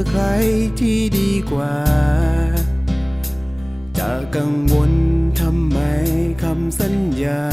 อใครที่ดีกว่า จะกังวลทำไมคำสัญญา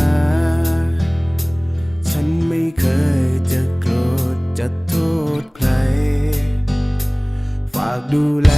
ฉันไม่เคยจะโกรธจะโทษใคร ฝากดูแล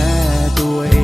ตัวเอง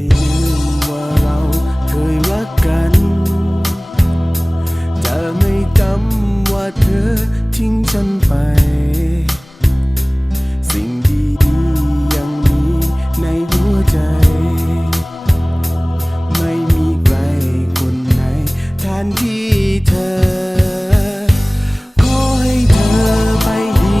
ขอให้เธอไปดี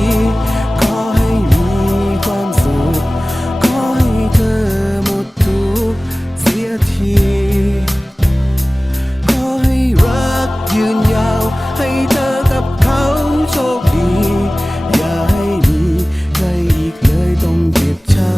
ขอให้มีความสุข ขอให้เธอหมดทุกเสียที ขอให้รักยืนยาว ให้เธอกับเขาโชคดี อย่าให้มีใครอีกเลยต้องเจ็บช้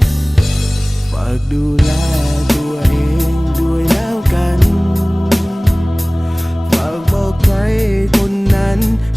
ำฝากดูแล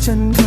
chân cứ